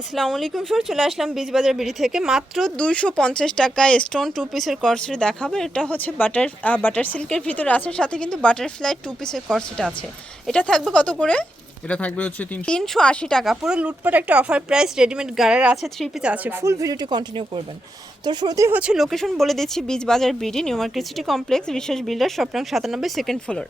আসসালামু আলাইকুম স্যার চলে আসলাম বীজবাজার বিড়ি থেকে। মাত্র দুইশো পঞ্চাশ টাকায় স্টোন টু পিসের কর্সেট দেখাবো। এটা হচ্ছে বাটার বাটার সিল্কের ভিতরে আছে, সাথে কিন্তু বাটারফ্লাই টু পিসের কর্সটা আছে। এটা থাকবে কত করে? এটা থাকবে হচ্ছে তিনশো আশি টাকা। পুরো লুটপাট একটা অফার প্রাইস রেডিমেড গাড়ার আছে থ্রি পিস আছে ফুল ভিডিওটি কন্টিনিউ করবেন। তো শুরুতেই হচ্ছে লোকেশন বলে দিচ্ছি Bij Bazar BD new market city complex Biswas builder স্বপ্ন সাতানব্বই সেকেন্ড ফ্লোর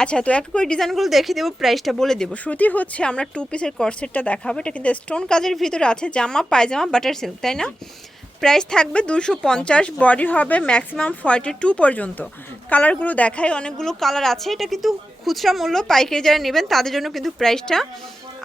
আচ্ছা তো এক করে ডিজাইনগুলো দেখে দেবো প্রাইসটা বলে দেবো। শুরুতেই হচ্ছে আমরা টু পিসের কর্সেটটা দেখাবো, এটা কিন্তু স্টোন কাজের ভিতরে আছে, জামা, পায়জামা বাটার সিল্ক তাই না? প্রাইস থাকবে দুশো পঞ্চাশ বডি হবে ম্যাক্সিমাম ফর্টি টু পর্যন্ত। কালারগুলো দেখায় অনেকগুলো কালার আছে এটা কিন্তু খুচরা মূল্য পাইকারি যারা নেবেন তাদের জন্য কিন্তু প্রাইসটা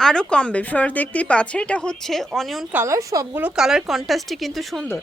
আরও কমবে। বেশ দেখতেই পাচ্ছে এটা হচ্ছে অনিয়ন কালার সবগুলো কালার কন্ট্রাস্টই কিন্তু সুন্দর।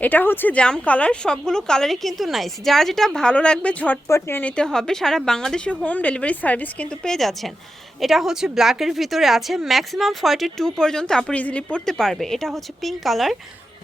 এটা হচ্ছে জাম কালার, সবগুলো কালারই কিন্তু নাইস যা যেটা ভালো লাগবে ঝটপট নিয়ে নিতে হবে, সারা বাংলাদেশে হোম ডেলিভারি সার্ভিস কিন্তু পেয়ে যাচ্ছেন। এটা হচ্ছে ব্ল্যাকের ভিতরে আছে ম্যাক্সিমাম ফর্টি টু পর্যন্ত আপনি ইজিলি পড়তে পারবে। এটা হচ্ছে পিঙ্ক কালার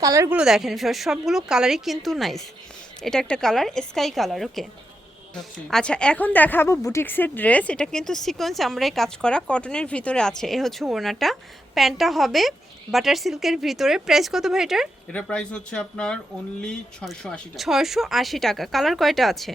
কালারগুলো দেখেন সব- সবগুলো কালারই কিন্তু নাইস এটা একটা কালার স্কাই কালার ওকে আচ্ছা এখন দেখাবো বুটিক্সের ড্রেস। এটা কিন্তু সিকোয়েন্স আমরাই কাজ করা। কটনের ভিতরে আছে। এ হচ্ছে ওড়নাটা। প্যান্টটা হবে বাটার সিল্কের ভিতরে। প্রাইস কত ভাই এটার? এটা প্রাইস হচ্ছে আপনার অনলি ছয়শো আশি টাকা। ছয়শো আশি টাকা। কালার কয়টা আছে?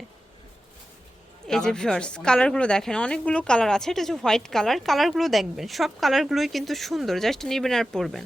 এই যে ভিউয়ার্স কালারগুলো দেখেন। অনেকগুলো কালার আছে। এটা হচ্ছে হোয়াইট কালার। কালারগুলো দেখবেন। সব কালারগুলোই কিন্তু সুন্দর। জাস্ট নেবেন আর পরবেন।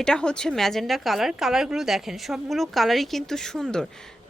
এটা হচ্ছে ম্যাজেন্ডা কালার। কালারগুলো দেখেন সবগুলো কালারই কিন্তু সুন্দর।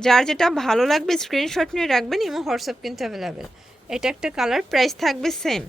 যার যেটা ভালো লাগবে স্ক্রিনশট নিয়ে রাখবেন ইমো হোয়াটসঅ্যাপ কিন্তু অ্যাভেলেবেল এটা একটা কালার প্রাইস থাকবে সেম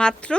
মাত্র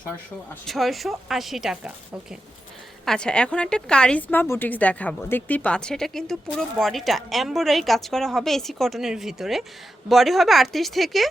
ছয়শো আশি আশি টাকা ওকে আচ্ছা এখন একটা কারিজমা বুটিক্স দেখাবো। দেখতেই পাচ্ছে এটা কিন্তু পুরো বডিটা এমব্রয়ডারি কাজ করা হবে এসি কটনের ভিতরে। বডি হবে আটত্রিশ থেকে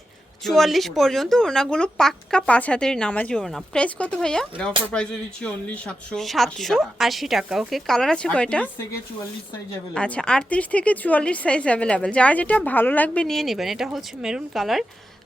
চুয়াল্লিশ পর্যন্ত ওনাগুলো পাক্কা পাঁচ হাতের নামাজি ওনা প্রাইস কত ভাইয়া? এটা অফার প্রাইসে দিচ্ছি অনলি সাতশো সাতশো আশি টাকা ওকে কালার আছে কয়টা? থেকে চুয়াল্লিশ সাইজ অ্যাভেলেবল আচ্ছা আটত্রিশ থেকে চুয়াল্লিশ সাইজ অ্যাভেলেবেল যার যেটা ভালো লাগবে নিয়ে নেবেন এটা হচ্ছে মেরুন কালার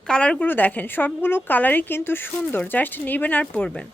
কালারগুলো দেখেন সবগুলো কালারই কিন্তু সুন্দর জাস্ট নেবেন আর পরবেন।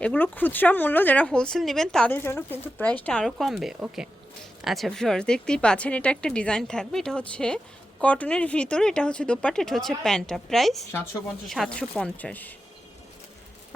এগুলো খুচরা মূল্য যারা হোলসেল নেবেন তাদের জন্য কিন্তু প্রাইসটা আরও কমবে ওকে আচ্ছা ভিউয়ার্স দেখতেই পাচ্ছেন এটা একটা ডিজাইন থাকবে এটা হচ্ছে কটনের ভিতরে এটা হচ্ছে দোপাট্টা এটা হচ্ছে প্যান্টটা। প্রাইস? সাতশো পঞ্চাশ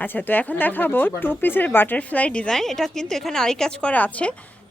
আচ্ছা তো এখন দেখাবো টু পিসের বাটারফ্লাই ডিজাইন এটা কিন্তু এখানে আরি কাজ করা আছে।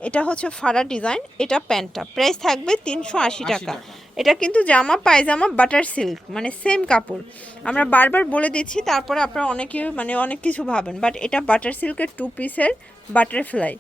এটা হচ্ছে ফাড়া ডিজাইন এটা প্যান্টটা। প্রাইস থাকবে তিনশো আশি টাকা। টাকা। এটা কিন্তু জামা পায়জামা বাটার সিল্ক মানে সেম কাপড়। আমরা বারবার বলে দিচ্ছি তারপরে আপনারা অনেকে মানে অনেক কিছু ভাবেন বাট এটা বাটার সিল্কের টু পিসের বাটারফ্লাই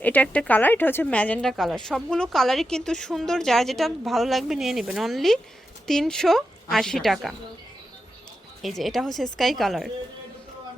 এটা একটা কালার এটা হচ্ছে ম্যাজেন্ডা কালার সবগুলো কালারই কিন্তু সুন্দর যা যেটা ভালো লাগবে নিয়ে নেবেন। অনলি তিনশো আশি টাকা। এই যে এটা হচ্ছে স্কাই কালার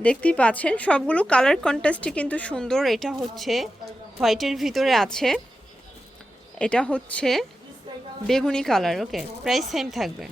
দেখতেই পাচ্ছেন সবগুলো কালার কন্ট্রাস্টই কিন্তু সুন্দর। এটা হচ্ছে হোয়াইটের ভিতরে আছে। এটা হচ্ছে বেগুনি কালার ওকে প্রাইস সেম থাকবে।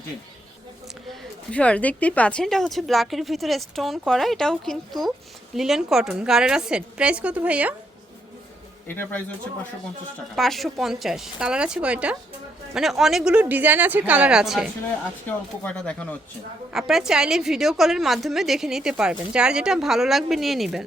জর দেখতেই পাচ্ছেন এটা হচ্ছে ব্ল্যাকের ভিতরে স্টোন করা। এটাও কিন্তু linen cotton gharara set price কত ভাইয়া? এটা প্রাইস হচ্ছে পাঁচশো পঞ্চাশ টাকা। পাঁচশো পঞ্চাশ। কালার আছে কয়টা? মানে অনেকগুলো ডিজাইন আছে কালার হ্যাঁ, আছে। আসলে আজকে অল্প কয়টা দেখানো হচ্ছে। আপনারা চাইলে ভিডিও কলের মাধ্যমে দেখে নিতে পারবেন। যার যেটা ভালো লাগবে নিয়ে নেবেন।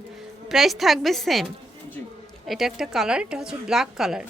প্রাইস থাকবে সেম জি। এটা একটা কালার এটা হচ্ছে ব্ল্যাক কালার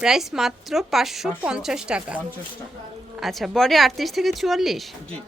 প্রাইস মাত্র পাঁচশো পঞ্চাশ টাকা। পঞ্চাশ টাকা। আচ্ছা বডি আটত্রিশ থেকে চুয়াল্লিশ? জি।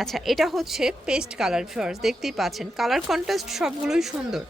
আচ্ছা এটা হচ্ছে পেস্ট কালার ফিওর্স দেখতেই পাচ্ছেন। কালার কন্ট্রাস্ট সবগুলোই সুন্দর।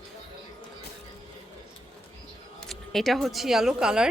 এটা হচ্ছে ইয়েলো কালার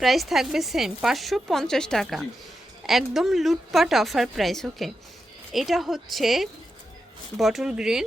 প্রাইস থাকবে সেম পাঁচশো পঞ্চাশ টাকা। একদম লুটপাট অফার প্রাইস ওকে এটা হচ্ছে বটল গ্রিন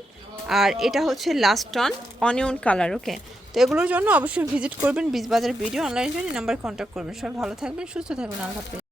আর এটা হচ্ছে last on onion colour okay তো এগুলোর জন্য অবশ্যই ভিজিট করবেন বিজবাজার ভিডিও অনলাইন জন্য নাম্বার কন্ট্যাক্ট করবেন। সবাই ভালো থাকবেন সুস্থ থাকবেন আল্লাহ